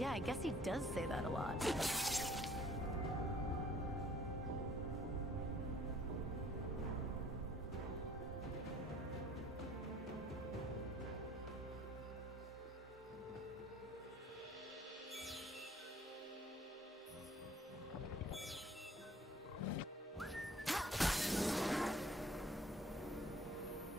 Yeah, I guess he does say that a lot.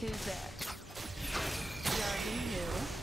Who's there? Red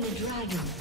the dragon.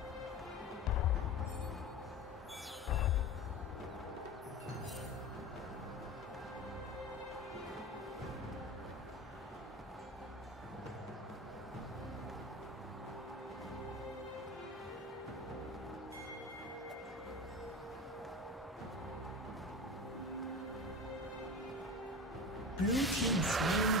Blue team